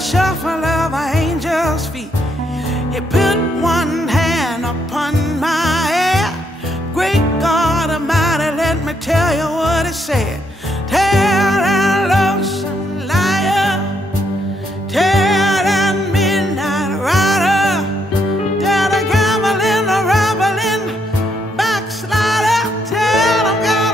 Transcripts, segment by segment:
the shuffle of an angel's feet. You put one hand upon my head. Great God Almighty, let me tell you what.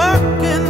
working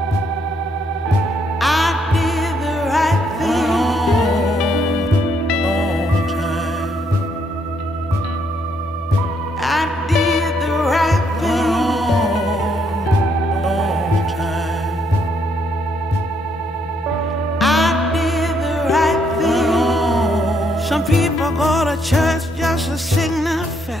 church just to signify.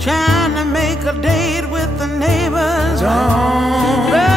Trying to make a date with the neighbors. Oh.